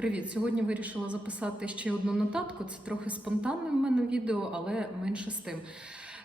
Привіт! Сьогодні вирішила записати ще одну нотатку. Це трохи спонтанне в мене відео, але менше з тим.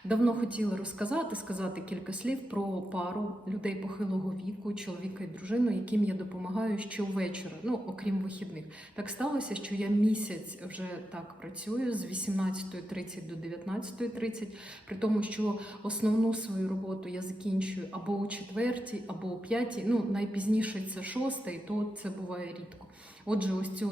Давно хотіла розказати, сказати кілька слів про пару людей похилого віку, чоловіка і дружину, яким я допомагаю щовечора, ну окрім вихідних. Так сталося, що я місяць вже так працюю з 18.30 до 19.30, при тому, що основну свою роботу я закінчую або о четвертій, або о п'ятій. Ну найпізніше це шоста, і то це буває рідко. Отже, ось цю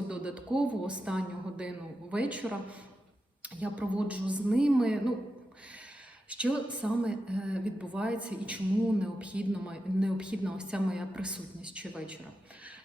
додаткову останню годину вечора я проводжу з ними. Ну, що саме е, відбувається і чому необхідно, необхідна ось ця моя присутність щовечора?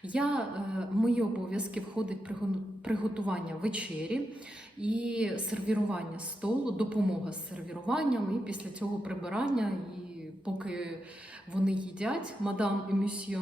Я, е, мої обов'язки входить приго- приготування вечері і сервірування столу, допомога з сервіруванням, і після цього прибирання. І поки вони їдять, мадам і мюсьє,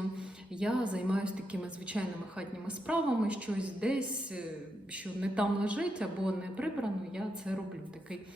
я займаюся такими звичайними хатніми справами, щось десь, е, що не там лежить або не прибрано, я це роблю. Такий,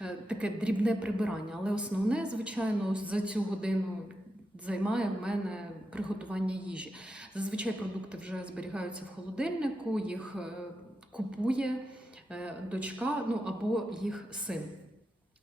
е, таке дрібне прибирання. Але основне, звичайно, за цю годину займає в мене приготування їжі. Зазвичай продукти вже зберігаються в холодильнику, їх е, купує дочка, ну або їх син.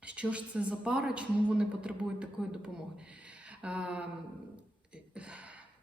Що ж це за пара, чому вони потребують такої допомоги? Ем,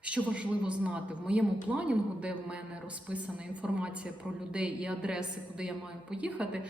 Що важливо знати, в моєму планінгу, де в мене розписана інформація про людей і адреси, куди я маю поїхати,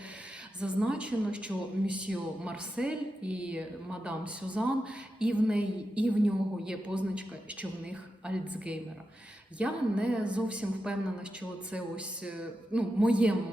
зазначено, що місьє Марсель і мадам Сюзан, і в неї, і в нього є позначка, що в них Альцгеймера. Я не зовсім впевнена, що це ось е, ну, моєму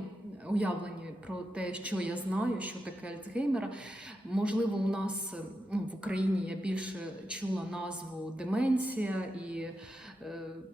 уявленні про те, що я знаю, що таке Альцгеймера. Можливо, у нас е, ну, в Україні я більше чула назву деменція і е,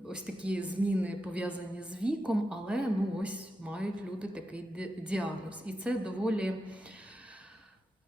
ось такі зміни пов'язані з віком, але ну ось мають люди такий діагноз. І це доволі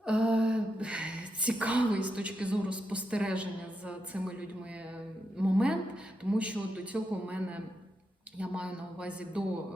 е, цікавий з точки зору спостереження за цими людьми момент, тому що до цього в мене я маю на увазі до.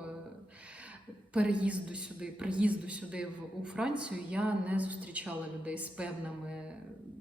Переїзду сюди, приїзду сюди в у Францію, я не зустрічала людей з певними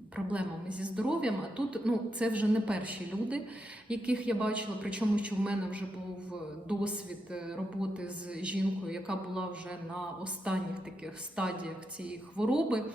проблемами зі здоров'ям. А тут ну це вже не перші люди, яких я бачила. Причому, що в мене вже був досвід е, роботи з жінкою, яка була вже на останніх таких стадіях цієї хвороби.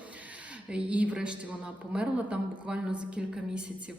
І, врешті, вона померла там буквально за кілька місяців.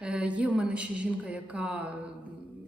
Е, Є в мене ще жінка, яка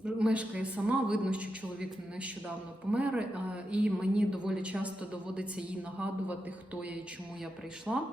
мешкає сама. Видно, що чоловік нещодавно помер, е, і мені доволі часто доводиться їй нагадувати, хто я і чому я прийшла.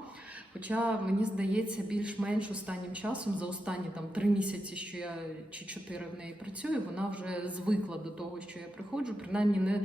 Хоча мені здається, більш-менш останнім часом, за останні там три місяці, що я чи чотири в неї працюю, вона вже звикла до того, що я приходжу. Принаймні не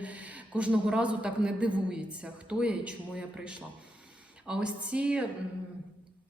кожного разу так не дивується, хто я і чому я прийшла. А ось ці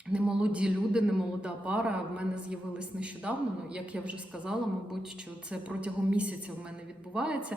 немолоді люди, немолода пара в мене з'явились нещодавно. Ну, як я вже сказала, мабуть, що це протягом місяця в мене відбувається.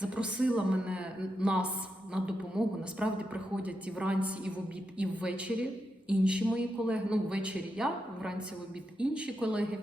Запросила мене нас на допомогу. Насправді приходять і вранці, і в обід, і ввечері інші мої колеги. Ну, ввечері я, вранці в обід інші колеги,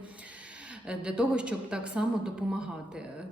е, для того, щоб так само допомагати. Е,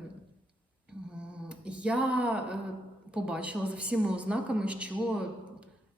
Я е, побачила за всіма ознаками, що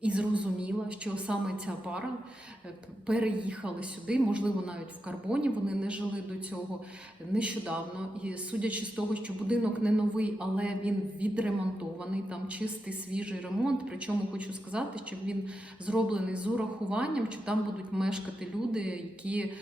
і зрозуміла, що саме ця пара е, переїхали сюди, можливо, навіть в карбоні вони не жили до цього нещодавно. І судячи з того, що будинок не новий, але він відремонтований, там чистий свіжий ремонт. Причому хочу сказати, що він зроблений з урахуванням, що там будуть мешкати люди, які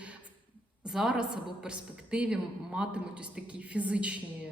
зараз або в перспективі матимуть ось такі фізичні.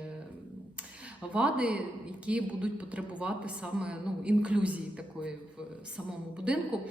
Вади, які будуть потребувати саме ну, інклюзії такої в самому будинку.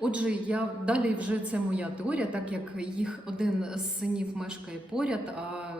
Отже, я далі вже це моя теорія, так як їх один з синів мешкає поряд, а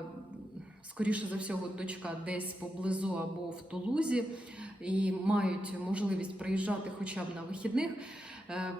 скоріше за всього, дочка десь поблизу або в Тулузі, і мають можливість приїжджати хоча б на вихідних. Е,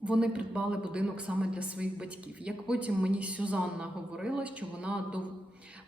Вони придбали будинок саме для своїх батьків. Як потім мені Сюзанна говорила, що вона до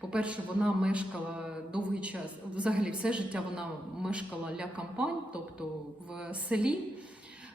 по-перше, вона мешкала довгий час, взагалі все життя вона мешкала ля кампань, тобто в селі.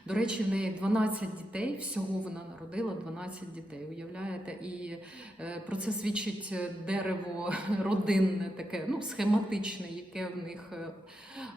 До речі, в неї 12 дітей, всього вона народила 12 дітей. Уявляєте? І е, про це свідчить дерево родинне, таке ну, схематичне, яке в них е,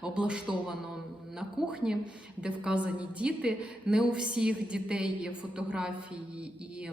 облаштовано на кухні, де вказані діти. Не у всіх дітей є фотографії і.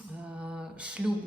Е, шлюб,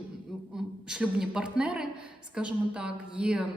шлюбні партнери, скажімо так, є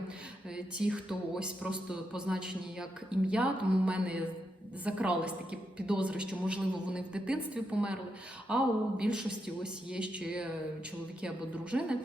е, ті, хто ось просто позначені як ім'я, тому в мене закрались такі підозри, що можливо вони в дитинстві померли. А у більшості ось є ще чоловіки або дружини.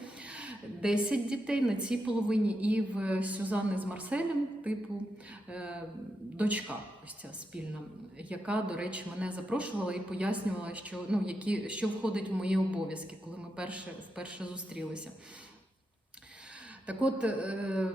10 дітей на цій половині, і в Сюзанни з Марселем, типу, е, дочка, ось ця спільна, яка, до речі, мене запрошувала і пояснювала, що, ну, які, що входить в мої обов'язки, коли ми перше, вперше зустрілися. Так от, е,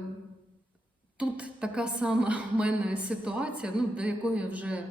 тут така сама в мене ситуація, ну, до якої я вже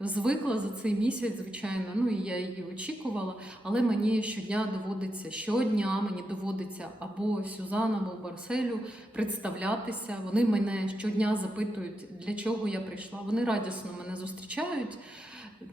звикла за цей місяць, звичайно, ну і я її очікувала, але мені щодня доводиться, щодня мені доводиться або Сюзан, або Барселю представлятися. Вони мене щодня запитують, для чого я прийшла. Вони радісно мене зустрічають,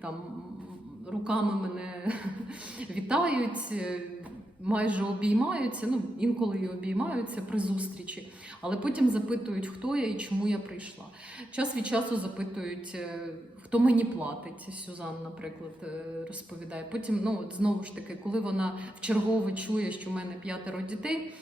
там руками мене вітають. Майже обіймаються, ну інколи і обіймаються при зустрічі, але потім запитують, хто я і чому я прийшла. Час від часу запитують, е, хто мені платить. Сюзан, наприклад, е, розповідає. Потім, ну от знову ж таки, коли вона вчергове чує, що в мене п'ятеро дітей,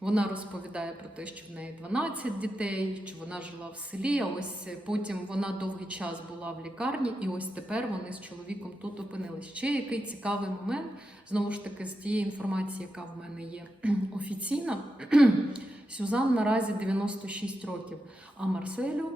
вона розповідає про те, що в неї 12 дітей, що вона жила в селі. А ось потім вона довгий час була в лікарні, і ось тепер вони з чоловіком тут опинились. Ще який цікавий момент, знову ж таки, з тієї інформації, яка в мене є офіційна. Сюзан наразі 96 років, а Марселю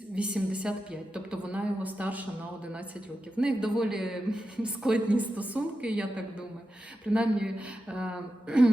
85, тобто вона його старша на 11 років. В них доволі складні стосунки, я так думаю. Принаймні, е,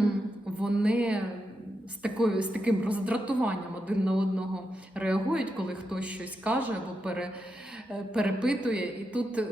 вони з, такою, з таким роздратуванням один на одного реагують, коли хтось щось каже або е, перепитує. І тут е,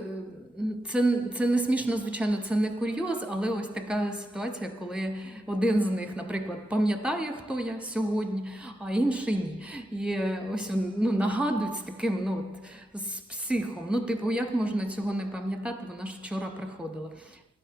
це, це не смішно, звичайно, це не курйоз, але ось така ситуація, коли один з них, наприклад, пам'ятає, хто я сьогодні, а інший ні. І е, ось ну, нагадують з таким, ну з психом. Ну, типу, як можна цього не пам'ятати? Вона ж вчора приходила.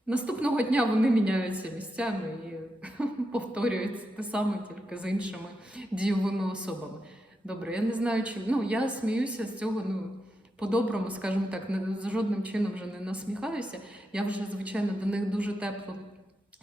Наступного дня вони міняються місцями і повторюють те саме, тільки з іншими дійовими особами. Добре, я не знаю, чи ну я сміюся з цього. Ну по-доброму, скажімо так, не за жодним чином вже не насміхаюся. Я вже звичайно до них дуже тепло.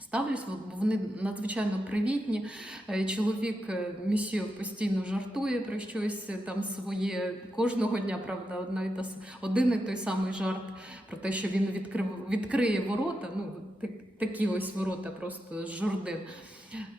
Ставлюсь, бо вони надзвичайно привітні. Е, Чоловік е, місіо постійно жартує про щось е, там своє кожного дня, правда, одна і та один і той самий жарт про те, що він відкрив, відкриє ворота. Ну так- такі ось ворота, просто з жордин.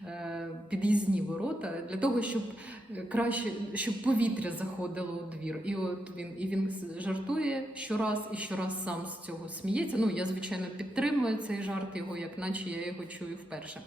Е, Під'їзні ворота для того, щоб е, краще, щоб повітря заходило у двір. І от він і він жартує щораз і щораз сам з цього сміється. Ну я звичайно підтримую цей жарт його, як наче я його чую вперше.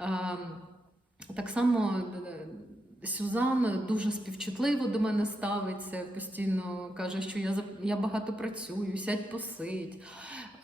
Ем, Так само е, Сюзан дуже співчутливо до мене ставиться, постійно каже, що я, я багато працюю, сядь посидь.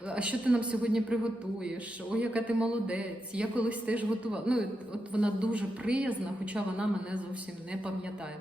А що ти нам сьогодні приготуєш? Ой, яка ти молодець, я колись теж готувала. Ну, от вона дуже приязна, хоча вона мене зовсім не пам'ятає.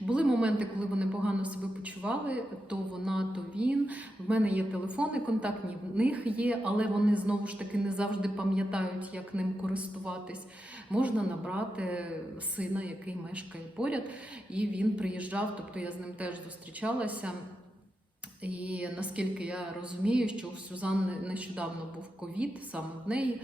Були моменти, коли вони погано себе почували, то вона, то він. В мене є телефони контактні, в них є, але вони знову ж таки не завжди пам'ятають, як ним користуватись. Можна набрати сина, який мешкає поряд, і він приїжджав, тобто я з ним теж зустрічалася. І наскільки я розумію, що у Сюзанни нещодавно був ковід саме в неї,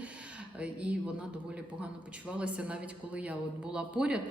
е, і вона доволі погано почувалася, навіть коли я от була поряд.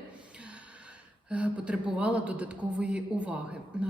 е, Потребувала додаткової уваги. Е,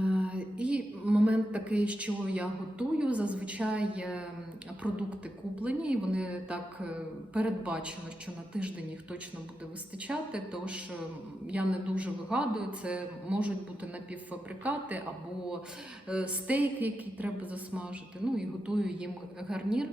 І такий, що я готую, зазвичай е, продукти куплені, і вони так е, передбачено, що на тиждень їх точно буде вистачати. Тож е, я не дуже вигадую, це можуть бути напівфабрикати або стейки, які треба засмажити. Ну і готую їм гарнір.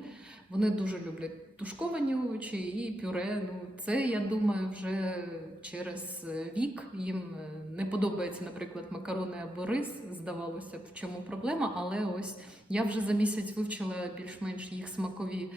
Вони дуже люблять тушковані овочі і пюре. Ну, це я думаю, вже через вік їм е, не подобається, наприклад, макарони або рис. Здавалося б, в чому проблема. Але ось я вже за місяць вивчила більш-менш їх смакові.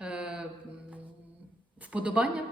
е, Вподобання,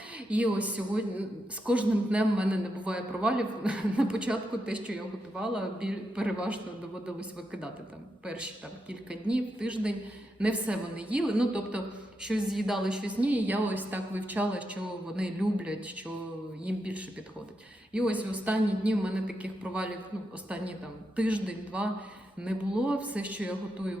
і ось сьогодні з кожним днем в мене не буває провалів. На початку те, що я готувала, переважно доводилось викидати там перші там кілька днів, тиждень. Не все вони їли. Ну тобто, щось з'їдали, щось ні. І я ось так вивчала, що вони люблять, що їм більше підходить. І ось в останні дні в мене таких провалів, ну останні там тиждень-два не було. Все, що я готую,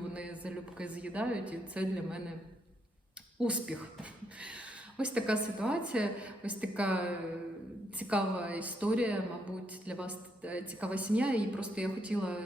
вони залюбки з'їдають, і це для мене успіх. Ось така ситуація, ось така е, цікава історія, мабуть, для вас е, цікава сім'я. І просто я хотіла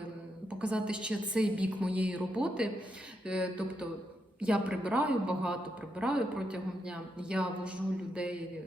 показати ще цей бік моєї роботи. Е, Тобто я прибираю багато, прибираю протягом дня. Я вожу людей,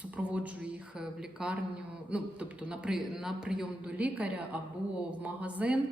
супроводжую їх в лікарню, ну тобто на при на прийом до лікаря або в магазин,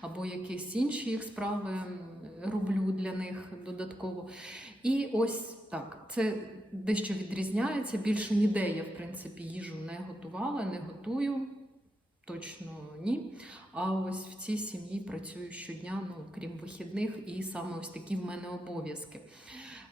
або якісь інші їх справи роблю для них додатково. І ось так, це дещо відрізняється. Більше ніде я, в принципі, їжу не готувала, не готую. Точно ні. А ось в цій сім'ї працюю щодня, ну крім вихідних, і саме ось такі в мене обов'язки.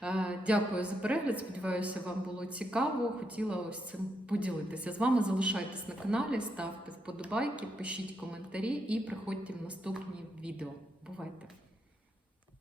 Е, Дякую за перегляд. Сподіваюся, вам було цікаво. Хотіла ось цим поділитися з вами. Залишайтесь на каналі, ставте вподобайки, пишіть коментарі і приходьте в наступні відео. Бувайте!